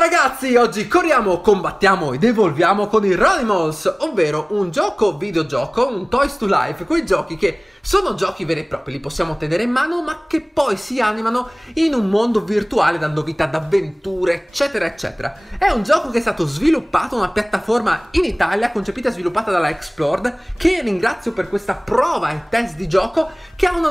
ragazzi, oggi corriamo, combattiamo ed evolviamo con i Ronimals, ovvero un gioco videogioco, un Toys to Life, quei giochi che sono giochi veri e propri, li possiamo tenere in mano, ma che poi si animano in un mondo virtuale dando vita ad avventure, eccetera, eccetera. È un gioco che è stato sviluppato, una piattaforma in Italia, concepita e sviluppata dalla Explored, che ringrazio per questa prova e test di gioco, che ha una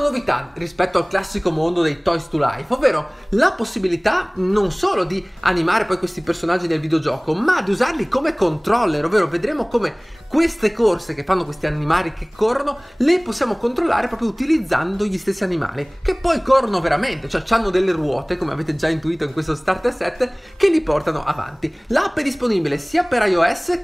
novità rispetto al classico mondo dei Toys to Life, ovvero la possibilità non solo di animare poi questi personaggi del videogioco, ma di usarli come controller, ovvero vedremo come queste corse che fanno questi animali che corrono, le possiamo controllare proprio utilizzando gli stessi animali, che poi corrono veramente, cioè hanno delle ruote, come avete già intuito in questo starter set, che li portano avanti. L'app è disponibile sia per iOS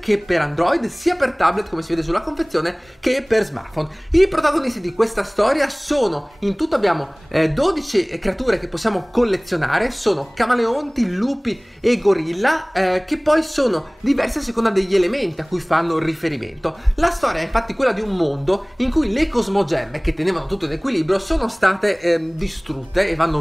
che per Android, sia per tablet, come si vede sulla confezione, che per smartphone. I protagonisti di questa storia sono, in tutto abbiamo eh, 12 creature che possiamo collezionare, sono camaleonti, lupi e gorilla, eh, che poi sono diverse a seconda degli elementi a cui fanno riferimento. La storia è infatti quella di un mondo in cui le cosmogemme che tenevano tutto in equilibrio sono state eh, distrutte e vanno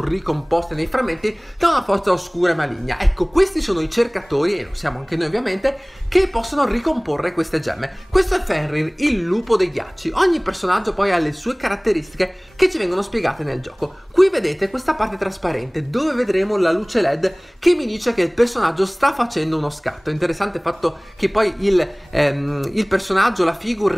ricomposte nei frammenti da una forza oscura e maligna. Ecco, questi sono i cercatori, e lo siamo anche noi ovviamente, che possono ricomporre queste gemme. Questo è Fenrir, il lupo dei ghiacci. Ogni personaggio poi ha le sue caratteristiche che ci vengono spiegate nel gioco. Qui vedete questa parte trasparente dove vedremo la luce LED che mi dice che il personaggio sta facendo uno scatto. Interessante il fatto che poi il, ehm, il personaggio, la figure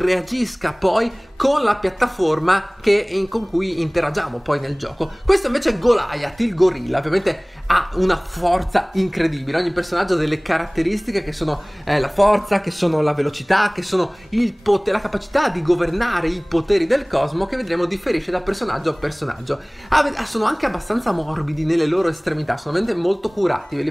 reagisca poi con la piattaforma che, con cui interagiamo poi nel gioco. Questo invece è Goliath, il gorilla, ovviamente ha una forza incredibile. Ogni personaggio ha delle caratteristiche che sono eh, la forza, che sono la velocità, che sono il potere, la capacità di governare i poteri del cosmo che vedremo differisce da personaggio a personaggio. Ah, sono anche abbastanza morbidi nelle loro estremità, sono veramente molto curati, ve li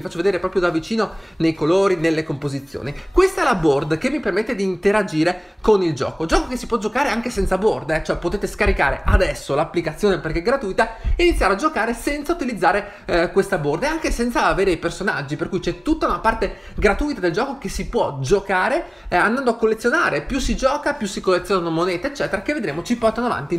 faccio vedere proprio da vicino nei colori, nelle composizioni. Questa è la board che mi permette di interagire con il gioco. Gioco che si può giocare anche senza board, eh? cioè potete scaricare adesso l'applicazione perché è gratuita e iniziare a giocare senza utilizzare eh, questa board board e anche senza avere i personaggi, per cui c'è tutta una parte gratuita del gioco che si può giocare eh, andando a collezionare, più si gioca, più si collezionano monete, eccetera, che vedremo ci portano avanti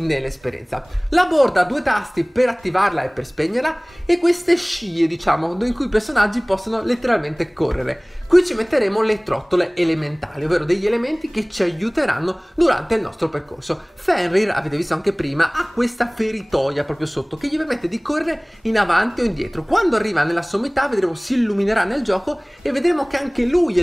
nell'esperienza. La board ha due tasti per attivarla e per spegnerla e queste scie, diciamo, in cui i personaggi possono letteralmente correre. Qui ci metteremo le trottole elementali, ovvero degli elementi che ci aiuteranno durante il nostro percorso. Fenrir, avete visto anche prima, ha questa feritoia proprio sotto che gli permette di correre in avanti o indietro. Quando arriva nella sommità vedremo si illuminerà nel gioco e vedremo che anche lui è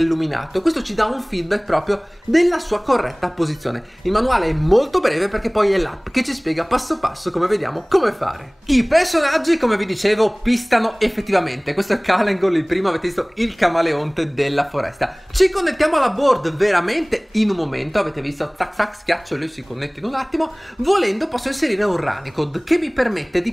illuminato. Questo ci dà un feedback proprio della sua corretta posizione. Il manuale è molto breve perché poi è l'app che ci spiega passo passo come vediamo come fare. I personaggi, come vi dicevo, pistano effettivamente. Questo è Kalengol, il primo, avete visto il camaleonte della foresta. Ci connettiamo alla board veramente in un momento, avete visto, zac zac, schiaccio e lui si connette in un attimo. Volendo posso inserire un Runicode che mi permette di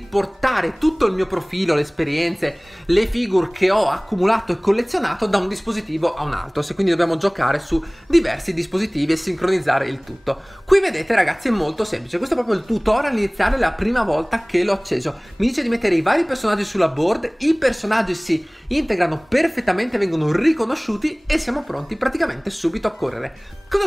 portare tutto il mio profilo, le esperienze, le figure che ho accumulato e collezionato da un dispositivo a un altro. Se quindi dobbiamo giocare su diversi dispositivi e sincronizzare il tutto. Qui vedete ragazzi è molto semplice, questo è proprio il tutorial iniziale la prima volta che l'ho acceso. Mi dice di mettere i vari personaggi sulla board, i personaggi si integrano perfettamente, vengono riconosciuti e siamo pronti praticamente subito a correre. Cosa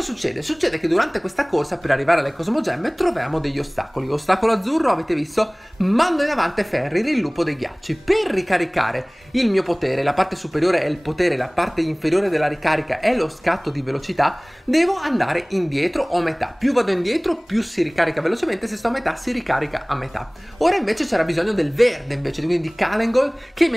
succede? Succede che durante questa corsa per arrivare alle cosmogemme troviamo degli ostacoli. Ostacolo azzurro, avete visto, mando in avanti Ferrir, il lupo dei ghiacci. Per ricaricare il mio potere, la parte superiore è il potere, la parte inferiore della ricarica è lo scatto di velocità, devo andare indietro o metà. Più vado indietro, più si ricarica velocemente, se sto a metà si ricarica a metà. Ora invece c'era bisogno del verde, invece, quindi di Kalengol, che mi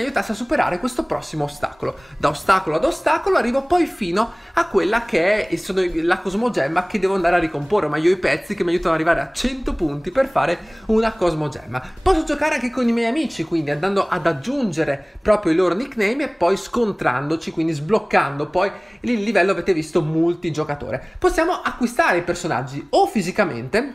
aiutasse a superare questo prossimo ostacolo. Da ostacolo ad ostacolo arrivo poi fino a quella che è la cosmogemma che devo andare a ricomporre, ma io i pezzi che mi aiutano ad arrivare a 100 punti per fare una cosmogemma. Posso giocare anche con i miei amici, quindi andando ad aggiungere proprio i loro nickname e poi scontrandoci, quindi sbloccando poi il livello avete visto multigiocatore. Possiamo acquistare i personaggi o fisicamente,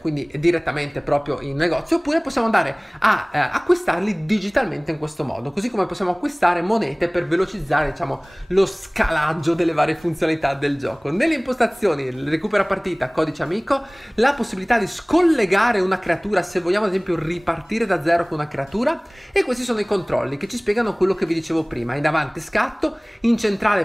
quindi direttamente proprio in negozio, oppure possiamo andare a eh, acquistarli digitalmente in questo modo, così come possiamo acquistare monete per velocizzare, diciamo, lo scalaggio delle varie funzionalità del gioco. Nelle impostazioni, recupera partita, codice amico, la possibilità di scollegare una creatura se vogliamo ad esempio ripartire da zero con una creatura e questi sono i controlli che ci spiegano quello che vi dicevo prima. In avanti scatto, in centrale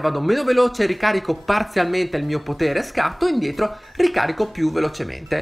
vado meno veloce, ricarico parzialmente il mio potere scatto, indietro ricarico più velocemente.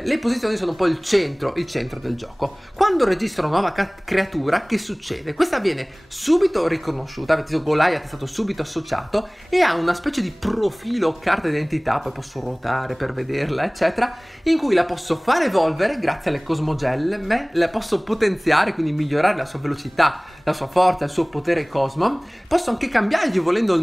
Le posizioni sono un po' il centro, il centro del gioco. Quando registro una nuova creatura, che succede? Questa viene subito riconosciuta, avete visto Goliath è stato subito associato e ha una specie di profilo carta d'identità, poi posso ruotare per vederla, eccetera, in cui la posso far evolvere grazie alle cosmogemme, la posso potenziare, quindi migliorare la sua velocità, la sua forza, il suo potere cosmo. Posso anche cambiargli volendo il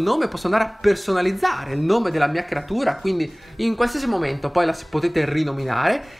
nome, posso andare a personalizzare il nome della mia creatura, quindi in qualsiasi momento poi la potete rinominare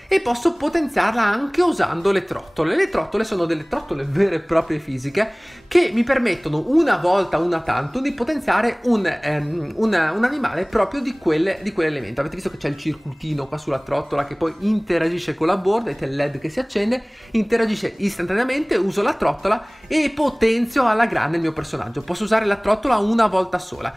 e posso potenziarla anche usando le trottole. Le trottole sono delle trottole vere e proprie fisiche che mi permettono una volta, una tanto, di potenziare un, um, una, un animale proprio di, quelle, di quell'elemento. Avete visto che c'è il circuitino qua sulla trottola che poi interagisce con la board, vedete il LED che si accende, interagisce istantaneamente, uso la trottola e potenzio alla grande il mio personaggio. Posso usare la trottola una volta sola.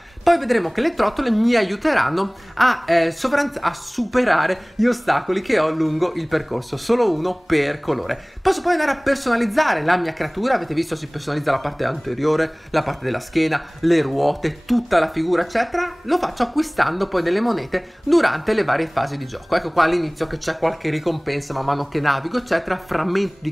Poi vedremo che le trottole mi aiuteranno a, eh, a superare gli ostacoli che ho lungo il percorso, solo uno per colore. Posso poi andare a personalizzare la mia creatura, avete visto si personalizza la parte anteriore, la parte della schiena, le ruote, tutta la figura eccetera, lo faccio acquistando poi delle monete durante le varie fasi di gioco. Ecco qua all'inizio che c'è qualche ricompensa man mano che navigo eccetera, frammenti di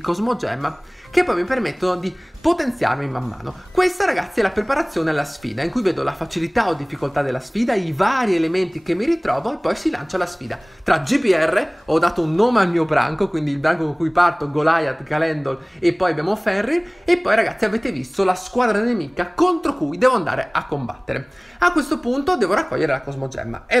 cosmogemma che poi mi permettono di potenziarmi man mano. Questa ragazzi è la preparazione alla sfida in cui vedo la facilità o difficoltà della sfida, i vari elementi che mi ritrovo e poi si lancia la sfida. Tra GBR ho dato un nome al mio branco, quindi il branco con cui parto, Goliath, Galendol e poi abbiamo Fenrir e poi ragazzi avete visto la squadra nemica contro cui devo andare a combattere. A questo punto devo raccogliere la Cosmogemma, è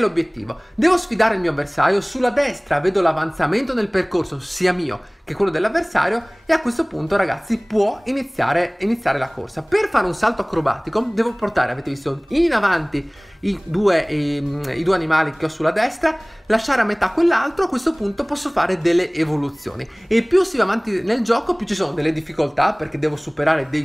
l'obiettivo. Devo sfidare il mio avversario, sulla destra vedo l'avanzamento nel percorso sia mio che quello dell'avversario e a questo punto ragazzi può iniziare, iniziare la corsa. Per fare un salto acrobatico devo portare, avete visto, in avanti i due, i, i due animali che ho sulla destra, lasciare a metà quell'altro, a questo punto posso fare delle evoluzioni. E più si va avanti nel gioco, più ci sono delle difficoltà perché devo superare dei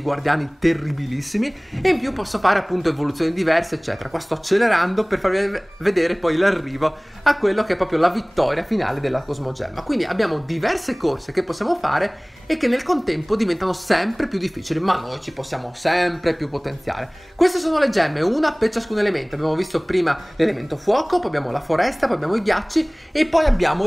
guardiani terribilissimi e in più posso fare appunto evoluzioni diverse, eccetera. Qua sto accelerando per farvi vedere poi l'arrivo a quello che è proprio la vittoria finale della Cosmogemma. Quindi abbiamo diverse corse che possiamo fare e che nel contempo diventano sempre più difficili, ma noi ci possiamo sempre più potenziare. Queste sono le gemme, una per ciascun elemento. Abbiamo visto prima l'elemento fuoco, poi abbiamo la foresta, poi abbiamo i ghiacci e poi abbiamo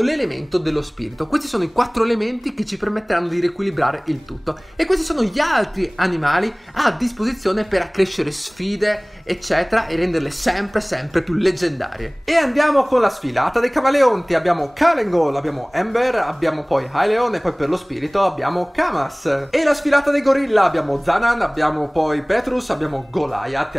l'elemento dello spirito. Questi sono i quattro elementi che ci permetteranno di riequilibrare il tutto. E questi sono gli altri animali a disposizione per accrescere sfide, eccetera, e renderle sempre, sempre più leggendarie. E andiamo con la sfilata dei camaleonti. Abbiamo Kalengol, abbiamo Ember, abbiamo poi Hyleon e poi per lo spirito abbiamo Kamas. E la sfilata dei gorilla abbiamo Zanan, abbiamo poi Petrus, abbiamo Goliath e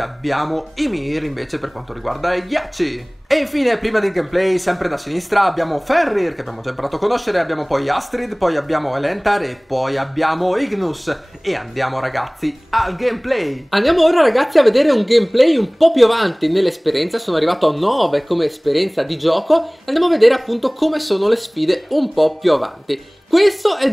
abbiamo Ymir invece per quanto riguarda i ghiacci. E infine, prima del gameplay, sempre da sinistra, abbiamo Fenrir, che abbiamo già imparato a conoscere, abbiamo poi Astrid, poi abbiamo Elentar e poi abbiamo Ignus. E andiamo ragazzi al gameplay! Andiamo ora ragazzi a vedere un gameplay un po' più avanti nell'esperienza, sono arrivato a 9 come esperienza di gioco, andiamo a vedere appunto come sono le sfide un po' più avanti. Questo è il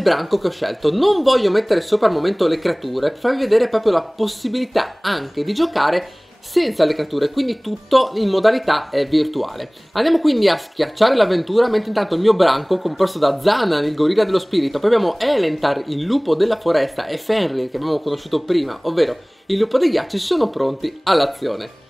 branco che ho scelto, non voglio mettere sopra al momento le creature per farvi vedere proprio la possibilità anche di giocare senza le creature, quindi tutto in modalità eh, virtuale. Andiamo quindi a schiacciare l'avventura, mentre intanto il mio branco, composto da Zanan, il gorilla dello spirito, poi abbiamo Elentar, il lupo della foresta, e Fenrir, che abbiamo conosciuto prima, ovvero il lupo dei ghiacci, sono pronti all'azione.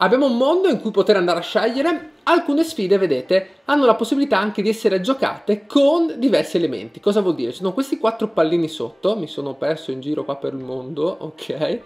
Abbiamo un mondo in cui poter andare a scegliere. Alcune sfide, vedete, hanno la possibilità anche di essere giocate con diversi elementi. Cosa vuol dire? Ci sono questi quattro pallini sotto, mi sono perso in giro qua per il mondo, ok?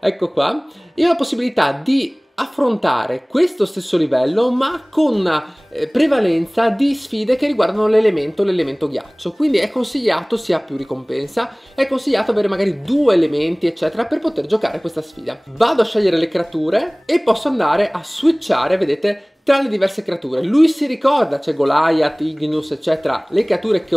Ecco qua. Io ho la possibilità di affrontare questo stesso livello ma con una eh, prevalenza di sfide che riguardano l'elemento, l'elemento ghiaccio quindi è consigliato si ha più ricompensa è consigliato avere magari due elementi eccetera per poter giocare questa sfida vado a scegliere le creature e posso andare a switchare vedete tra le diverse creature. Lui si ricorda, c'è Goliath, Ignus, eccetera, le creature che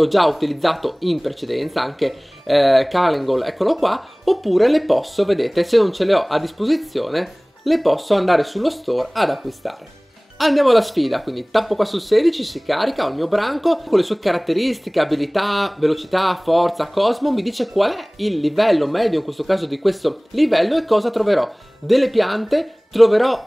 ho già utilizzato in precedenza, anche eh, Kalengol, eccolo qua, oppure le posso, vedete, se non ce le ho a disposizione, le posso andare sullo store ad acquistare. Andiamo alla sfida, quindi tappo qua sul 16, si carica, ho il mio branco, con le sue caratteristiche, abilità, velocità, forza, cosmo, mi dice qual è il livello medio, in questo caso di questo livello, e cosa troverò. Delle piante, troverò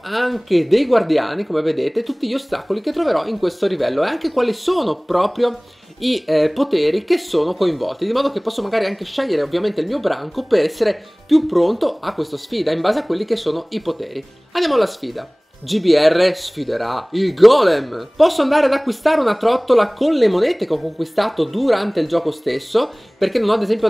anche dei guardiani, come vedete, tutti gli ostacoli che troverò in questo livello, e anche quali sono proprio i eh, poteri che sono coinvolti, di modo che posso magari anche scegliere ovviamente il mio branco per essere più pronto a questa sfida, in base a quelli che sono i poteri. Andiamo alla sfida. GBR sfiderà il golem. Posso andare ad acquistare una trottola con le monete che ho conquistato durante il gioco stesso, perché non ho ad esempio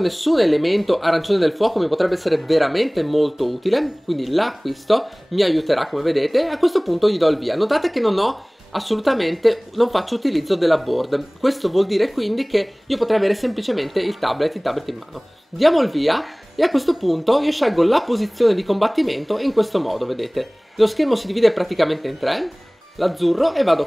nessun elemento arancione del fuoco, mi potrebbe essere veramente molto utile, quindi l'acquisto mi aiuterà come vedete, a questo punto gli do il via. Notate che non ho assolutamente non faccio utilizzo della board. Questo vuol dire quindi che io potrei avere semplicemente il tablet, il tablet in mano. Diamo il via e a questo punto io scelgo la posizione di combattimento in questo modo, vedete. Lo schermo si divide praticamente in tre, l'azzurro e vado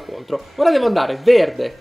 contro. Ora devo andare verde,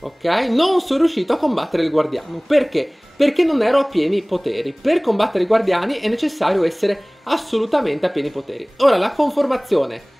ok? Non sono riuscito a combattere il guardiano. Perché? Perché non ero a pieni poteri. Per combattere i guardiani è necessario essere assolutamente a pieni poteri. Ora, la conformazione.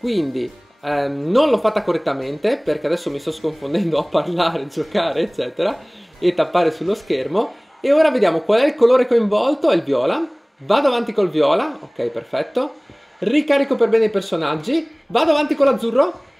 Quindi, ehm, non l'ho fatta correttamente, perché adesso mi sto sconfondendo a parlare, giocare, eccetera, e tappare sullo schermo. E ora vediamo qual è il colore coinvolto, è il viola. Vado avanti col viola, ok, perfetto ricarico per bene i personaggi, vado avanti con l'azzurro,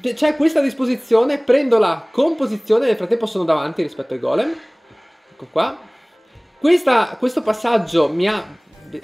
c'è questa disposizione, prendo la composizione, nel frattempo sono davanti rispetto ai golem, ecco qua. Questa, questo passaggio mi ha,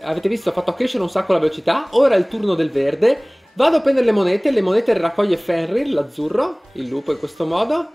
avete visto, ha fatto crescere un sacco la velocità, ora è il turno del verde, vado a prendere le monete, le monete raccoglie Fenrir, l'azzurro, il lupo in questo modo.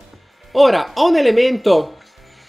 Ora, ho un elemento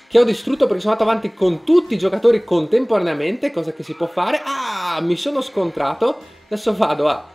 che ho distrutto perché sono andato avanti con tutti i giocatori contemporaneamente, cosa che si può fare. Ah, mi sono scontrato, Adesso vado a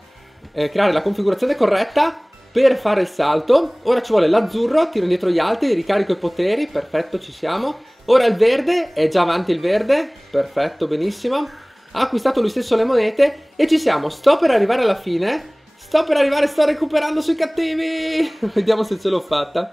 eh, creare la configurazione corretta per fare il salto. Ora ci vuole l'azzurro, tiro indietro gli altri, ricarico i poteri, perfetto, ci siamo. Ora il verde, è già avanti il verde, perfetto, benissimo. Ha acquistato lui stesso le monete e ci siamo. Sto per arrivare alla fine. Sto per arrivare, sto recuperando sui cattivi. Vediamo se ce l'ho fatta.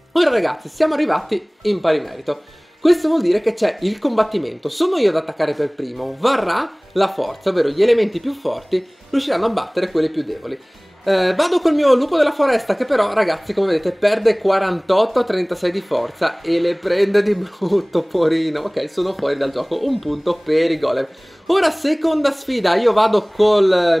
Ora ragazzi, siamo arrivati in pari merito. Questo vuol dire che c'è il combattimento. Sono io ad attaccare per primo, varrà la forza, ovvero gli elementi più forti riusciranno a battere quelli più deboli. Eh, vado col mio lupo della foresta che però ragazzi come vedete perde 48 36 di forza e le prende di brutto porino ok sono fuori dal gioco. Un punto per i golem. Ora seconda sfida. Io vado col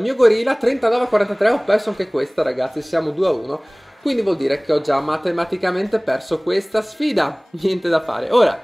mio gorilla 39 43 ho perso anche questa ragazzi. Siamo 2 a 1 quindi vuol dire che ho già matematicamente perso questa sfida. Niente da fare. Ora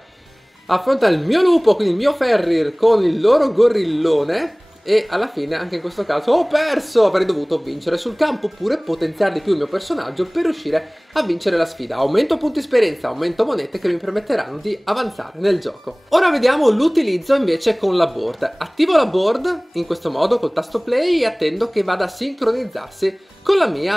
affronta il mio lupo, quindi il mio Ferrir con il loro gorillone e alla fine anche in questo caso ho perso, avrei dovuto vincere sul campo oppure potenziare di più il mio personaggio per riuscire a vincere la sfida. Aumento punti esperienza, aumento monete che mi permetteranno di avanzare nel gioco. Ora vediamo l'utilizzo invece con la board. Attivo la board in questo modo col tasto play e attendo che vada a sincronizzarsi con la mia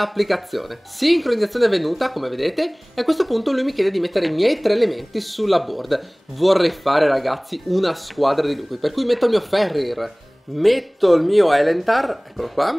applicazione. Sincronizzazione avvenuta, come vedete, e a questo punto lui mi chiede di mettere i miei tre elementi sulla board. Vorrei fare, ragazzi, una squadra di lupi, per cui metto il mio Ferrir, metto il mio Elentar, eccolo qua,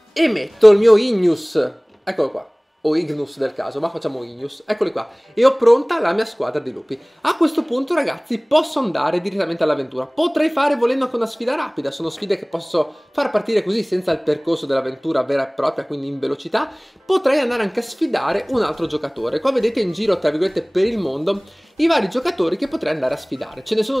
e metto il mio Ignus, eccolo qua. O Ignus del caso, ma facciamo Ignus, eccoli qua, e ho pronta la mia squadra di lupi. A questo punto ragazzi posso andare direttamente all'avventura, potrei fare volendo anche una sfida rapida, sono sfide che posso far partire così senza il percorso dell'avventura vera e propria, quindi in velocità, potrei andare anche a sfidare un altro giocatore. Qua vedete in giro, tra virgolette, per il mondo, i vari giocatori che potrei andare a sfidare. Ce ne sono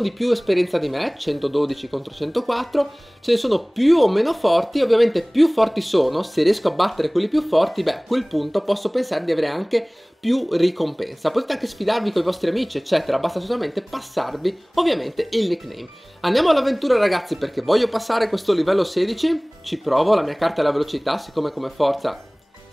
di più esperienza di me, 112 contro 104, ce ne sono più o meno forti, ovviamente più forti sono, se riesco a battere quelli più forti, beh a quel punto posso pensare di avere anche più ricompensa. Potete anche sfidarvi con i vostri amici, eccetera, basta solamente passarvi ovviamente il nickname. Andiamo all'avventura ragazzi perché voglio passare questo livello 16, ci provo, la mia carta è la velocità, siccome come forza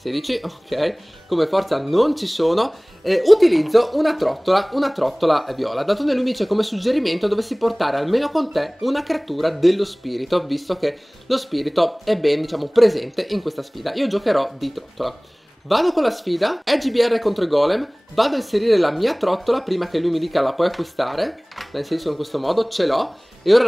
16, ok, come forza non ci sono, eh, utilizzo una trottola, una trottola viola. D'altronde lui mi dice come suggerimento dovessi portare almeno con te una creatura dello spirito, visto che lo spirito è ben, diciamo, presente in questa sfida. Io giocherò di trottola. Vado con la sfida, è GBR contro i golem, vado a inserire la mia trottola prima che lui mi dica la puoi acquistare, la inserisco in questo modo, ce l'ho, e ora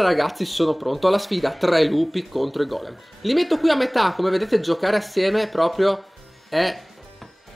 ragazzi sono pronto alla sfida, tre lupi contro i golem. Li metto qui a metà, come vedete giocare assieme proprio è...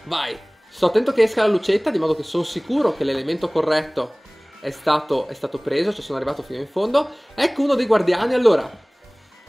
vai! Sto attento che esca la lucetta, di modo che sono sicuro che l'elemento corretto è stato, è stato preso, cioè sono arrivato fino in fondo. Ecco uno dei guardiani, allora...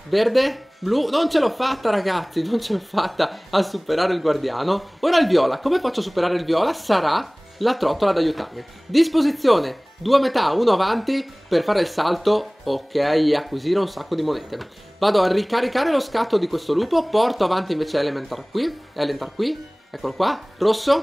Verde, blu, non ce l'ho fatta ragazzi, non ce l'ho fatta a superare il guardiano. Ora il viola, come faccio a superare il viola? Sarà la trottola ad aiutarmi. Disposizione, due metà, uno avanti per fare il salto, ok, acquisire un sacco di monete. Vado a ricaricare lo scatto di questo lupo, porto avanti invece Elementar qui, Elementar qui, eccolo qua, rosso.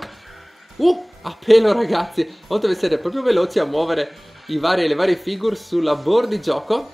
Uh, a pelo ragazzi, oltre ad essere proprio veloci a muovere vari, le varie figure sulla board di gioco.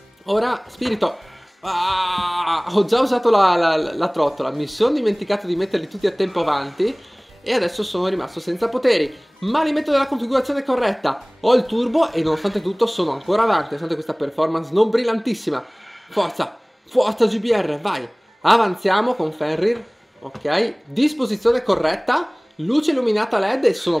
Ora, spirito. Ah, ho già usato la, la, la trottola, mi sono dimenticato di metterli tutti a tempo avanti e adesso sono rimasto senza poteri. Ma li metto nella configurazione corretta. Ho il turbo e nonostante tutto sono ancora avanti, nonostante questa performance non brillantissima. Forza, forza GBR, vai. Avanziamo con Fenrir. Ok, disposizione corretta. Luce illuminata LED e sono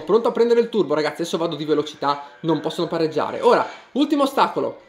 pronto a prendere il turbo, ragazzi. Adesso vado di velocità, non possono pareggiare. Ora, ultimo ostacolo.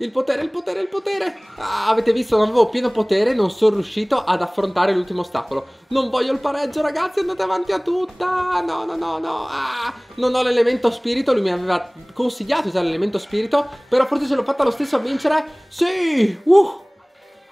Il potere, il potere, il potere. Ah, avete visto, non avevo pieno potere, non sono riuscito ad affrontare l'ultimo ostacolo. Non voglio il pareggio, ragazzi, andate avanti a tutta. No, no, no, no. Ah, non ho l'elemento spirito, lui mi aveva consigliato di usare l'elemento spirito, però forse ce l'ho fatta lo stesso a vincere. Sì! Uh!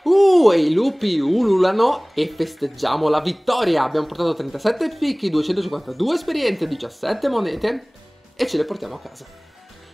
Uh, e i lupi ululano e festeggiamo la vittoria. Abbiamo portato 37 picchi, 252 esperienze, 17 monete e ce le portiamo a casa.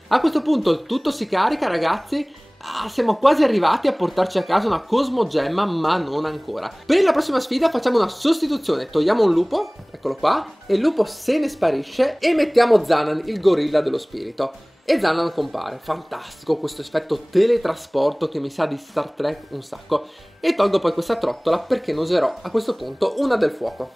A questo punto tutto si carica, ragazzi. Ah, siamo quasi arrivati a portarci a casa una Cosmogemma, ma non ancora. Per la prossima sfida facciamo una sostituzione. Togliamo un lupo, eccolo qua, e il lupo se ne sparisce e mettiamo Zanan, il gorilla dello spirito. E Zanan compare. Fantastico questo effetto teletrasporto che mi sa di Star Trek un sacco. E tolgo poi questa trottola perché ne userò a questo punto una del fuoco.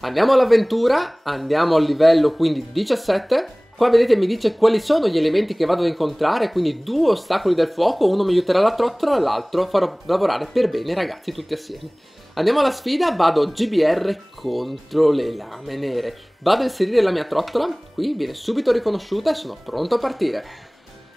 Andiamo all'avventura, andiamo al livello quindi 17 Qua vedete mi dice quali sono gli elementi che vado ad incontrare, quindi due ostacoli del fuoco, uno mi aiuterà la trottola, l'altro farò lavorare per bene ragazzi tutti assieme. Andiamo alla sfida, vado GBR contro le lame nere. Vado a inserire la mia trottola, qui viene subito riconosciuta e sono pronto a partire.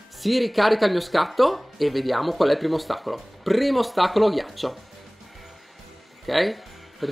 Si ricarica il mio scatto e vediamo qual è il primo ostacolo. Primo ostacolo ghiaccio. Ok?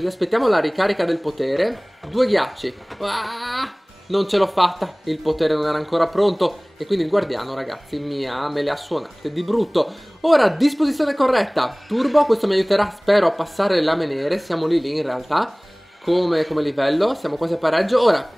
Aspettiamo la ricarica del potere. Due ghiacci. Ah! Non ce l'ho fatta, il potere non era ancora pronto e quindi il guardiano ragazzi mi ha, me le ha suonate di brutto. Ora, disposizione corretta, turbo, questo mi aiuterà spero a passare le lame nere, siamo lì lì in realtà, come, come livello, siamo quasi a pareggio. Ora,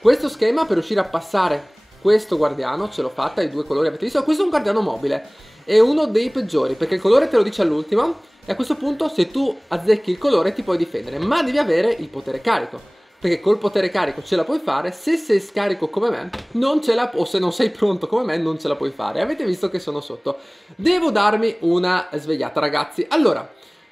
questo schema per riuscire a passare questo guardiano, ce l'ho fatta, i due colori avete visto, questo è un guardiano mobile, è uno dei peggiori perché il colore te lo dice all'ultimo e a questo punto se tu azzecchi il colore ti puoi difendere, ma devi avere il potere carico perché col potere carico ce la puoi fare, se sei scarico come me non ce la o se non sei pronto come me non ce la puoi fare. Avete visto che sono sotto. Devo darmi una svegliata ragazzi. Allora,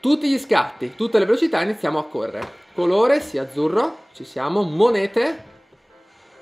tutti gli scatti, tutte le velocità iniziamo a correre. Colore, sì azzurro, ci siamo, monete.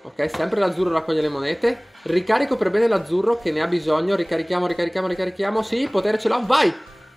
Ok, sempre l'azzurro raccoglie le monete. Ricarico per bene l'azzurro che ne ha bisogno, ricarichiamo, ricarichiamo, ricarichiamo. Sì, potere ce l'ho, vai!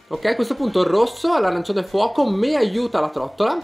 Ok, a questo punto il rosso, l'arancione fuoco, mi aiuta la trottola.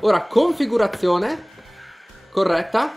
Ora, configurazione corretta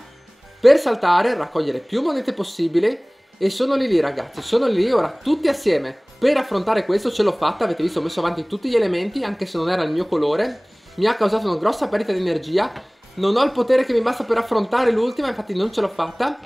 per saltare, raccogliere più monete possibili e sono lì lì ragazzi, sono lì ora tutti assieme. Per affrontare questo ce l'ho fatta, avete visto, ho messo avanti tutti gli elementi anche se non era il mio colore. Mi ha causato una grossa perdita di energia. Non ho il potere che mi basta per affrontare l'ultima, infatti non ce l'ho fatta.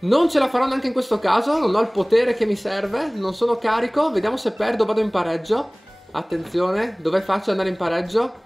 Non ce la farò neanche in questo caso, non ho il potere che mi serve, non sono carico. Vediamo se perdo, vado in pareggio. Attenzione, dove faccio andare in pareggio?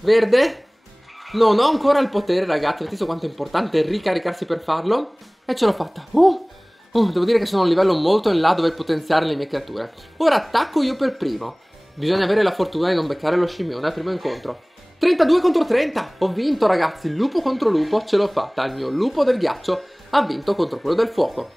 Verde, Non ho ancora il potere, ragazzi. Avete visto quanto è importante ricaricarsi per farlo? E ce l'ho fatta. Uh, uh, devo dire che sono a un livello molto in là dove potenziare le mie creature. Ora attacco io per primo. Bisogna avere la fortuna di non beccare lo scimmione al primo incontro. 32 contro 30. Ho vinto, ragazzi. Lupo contro lupo. Ce l'ho fatta. Il mio lupo del ghiaccio ha vinto contro quello del fuoco.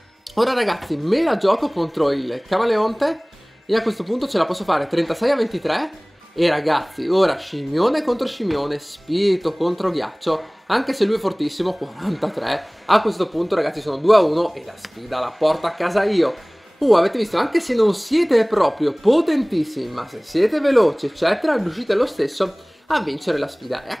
Ora, ragazzi, me la gioco contro il camaleonte. E a questo punto ce la posso fare 36 a 23 e ragazzi, ora scimmione contro scimmione, spirito contro ghiaccio, anche se lui è fortissimo, 43. A questo punto ragazzi sono 2 a 1 e la sfida la porto a casa io. Uh, avete visto, anche se non siete proprio potentissimi, ma se siete veloci, eccetera, riuscite lo stesso a vincere la sfida e a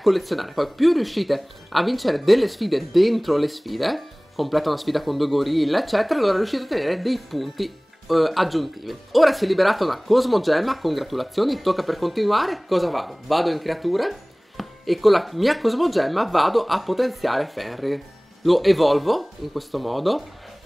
collezionare. Poi più riuscite a vincere delle sfide dentro le sfide, completa una sfida con due gorilla, eccetera, allora riuscite a ottenere dei punti eh, aggiuntivi. Ora si è liberata una Cosmo Gemma, congratulazioni, tocca per continuare. Cosa vado? Vado in creature e con la mia Cosmo Gemma vado a potenziare Fenrir. Lo evolvo in questo modo.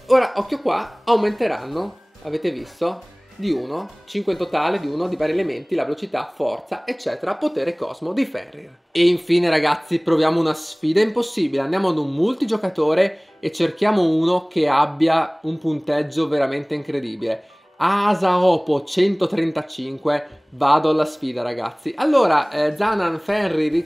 Ora, occhio qua, aumenteranno, avete visto? Di 1, 5 in totale di 1 di vari elementi, la velocità, forza, eccetera, potere cosmo di Ferrir. E infine ragazzi proviamo una sfida impossibile, andiamo ad un multigiocatore e cerchiamo uno che abbia un punteggio veramente incredibile. Asaopo 135, vado alla sfida ragazzi. Allora, eh, Zanan, Ferri, i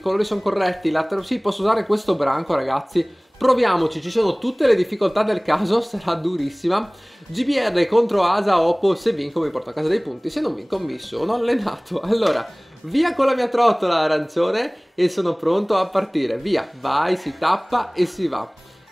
colori sono corretti, la... sì posso usare questo branco ragazzi, Proviamoci, ci sono tutte le difficoltà del caso, sarà durissima. GBR contro Asa Oppo, se vinco mi porto a casa dei punti, se non vinco mi sono allenato. Allora, via con la mia trottola arancione e sono pronto a partire. Via, vai, si tappa e si va.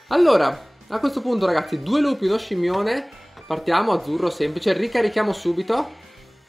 Allora, a questo punto ragazzi, due lupi, uno scimmione. Partiamo, azzurro semplice, ricarichiamo subito.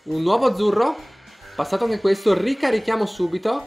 Un nuovo azzurro, passato anche questo, ricarichiamo subito.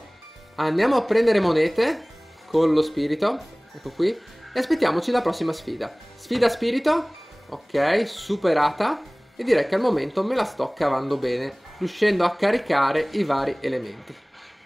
Andiamo a prendere monete con lo spirito ecco qui, e aspettiamoci la prossima sfida. Sfida spirito, ok, superata, e direi che al momento me la sto cavando bene, riuscendo a caricare i vari elementi.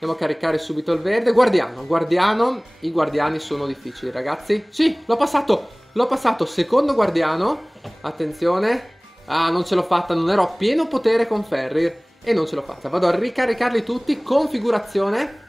Andiamo a caricare subito il verde. Guardiano, guardiano. I guardiani sono difficili, ragazzi. Sì, l'ho passato. L'ho passato. Secondo guardiano. Attenzione. Ah, non ce l'ho fatta. Non ero a pieno potere con Ferrir. E non ce l'ho fatta. Vado a ricaricarli tutti. Configurazione.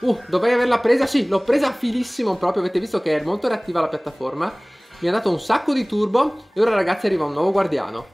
Uh, dovrei averla presa, sì, l'ho presa filissimo proprio, avete visto che è molto reattiva la piattaforma. Mi ha dato un sacco di turbo e ora ragazzi arriva un nuovo guardiano.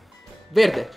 Verde.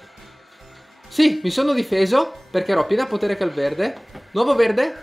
Sì, mi sono difeso perché ero a pieno potere che il verde. Nuovo verde.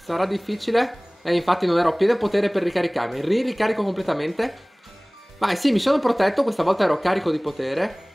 Sarà difficile. E eh, infatti non ero a pieno potere per ricaricarmi. Riricarico completamente. Vai, sì, mi sono protetto, questa volta ero carico di potere.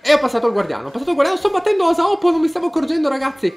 E ho passato il guardiano. Ho passato il guardiano, sto battendo Osaopo, non mi stavo accorgendo ragazzi.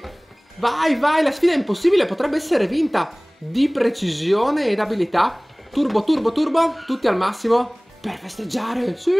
Vai, vai, la sfida è impossibile, potrebbe essere vinta di precisione ed abilità. Turbo, turbo, turbo, tutti al massimo per festeggiare. Sì,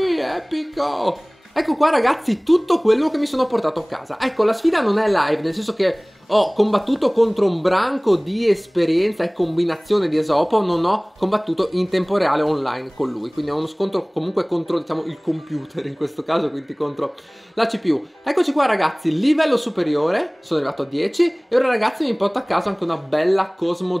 epico. Ecco qua ragazzi tutto quello che mi sono portato a casa. Ecco, la sfida non è live, nel senso che ho combattuto contro un branco di esperienza e combinazione di Esopo, non ho combattuto in tempo reale online con lui, quindi è uno scontro comunque contro diciamo il computer in questo caso, quindi contro la CPU. Eccoci qua ragazzi, livello superiore, sono arrivato a 10 e ora ragazzi mi porto a casa anche una bella Cosmo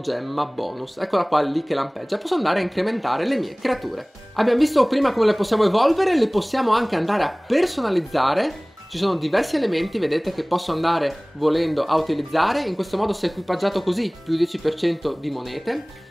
Gemma bonus, eccola qua lì che lampeggia, posso andare a incrementare le mie creature. Abbiamo visto prima come le possiamo evolvere, le possiamo anche andare a personalizzare ci sono diversi elementi, vedete, che posso andare volendo a utilizzare. In questo modo se equipaggiato così, più 10% di monete.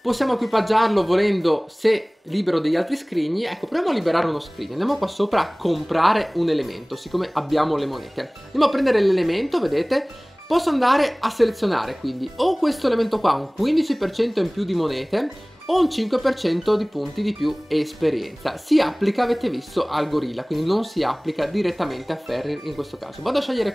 Possiamo equipaggiarlo volendo se libero degli altri scrigni. Ecco, proviamo a liberare uno scrigno. Andiamo qua sopra a comprare un elemento, siccome abbiamo le monete. Andiamo a prendere l'elemento, vedete? Posso andare a selezionare quindi o questo elemento qua, un 15% in più di monete, o un 5% di punti di più esperienza. Si applica, avete visto, al gorilla, quindi non si applica direttamente a Ferrir in questo caso. Vado a scegliere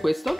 questo,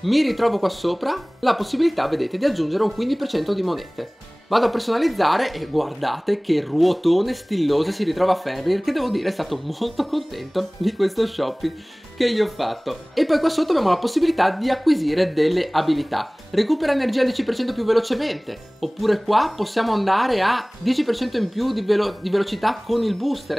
mi ritrovo qua sopra la possibilità, vedete, di aggiungere un 15% di monete. Vado a personalizzare e guardate che ruotone stilloso si ritrova Ferrir, che devo dire è stato molto contento di questo shopping che gli ho fatto. E poi qua sotto abbiamo la possibilità di acquisire delle abilità. Recupera energia al 10% più velocemente, oppure qua possiamo andare a 10% in più di, velo di, velocità con il booster,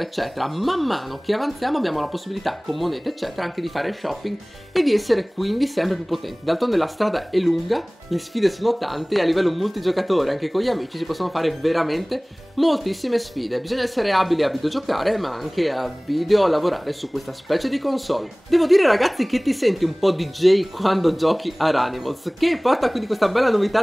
eccetera. Man mano che avanziamo abbiamo la possibilità con monete, eccetera, anche di fare shopping e di essere quindi sempre più potenti. D'altronde la strada è lunga, le sfide sono tante e a livello multigiocatore, anche con gli amici, si possono fare veramente moltissime sfide. Bisogna essere abili a videogiocare, ma anche a video lavorare su questa specie di console. Devo dire ragazzi che ti senti un po' DJ quando giochi a Ranimals, che porta quindi questa bella novità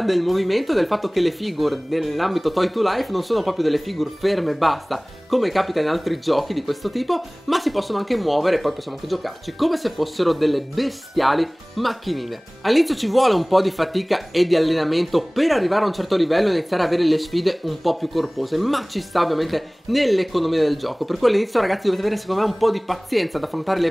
del movimento, del fatto che le figure nell'ambito Toy to Life non sono proprio delle figure ferme e basta, come capita in altri giochi di questo tipo, ma si possono anche muovere e poi possiamo anche giocarci come se fossero delle bestiali macchinine. All'inizio ci vuole un po' di fatica e di allenamento per arrivare a un certo livello e iniziare a avere le sfide un po' più corpose, ma ci sta ovviamente nell'economia del gioco, per cui all'inizio ragazzi dovete avere secondo me un po' di pazienza ad affrontare le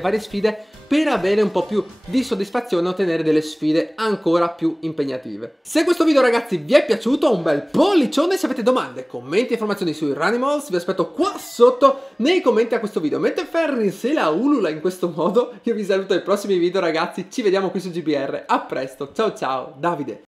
varie sfide per avere un po' più di soddisfazione e ottenere delle sfide ancora più impegnative. Se questo video ragazzi vi è piaciuto un bel pollicione, se avete domande, commenti e informazioni sui Ranimals vi aspetto qua sotto nei commenti a questo video. Mentre Ferri se la ulula in questo modo, io vi saluto ai prossimi video ragazzi, ci vediamo qui su GBR, a presto, ciao ciao, Davide!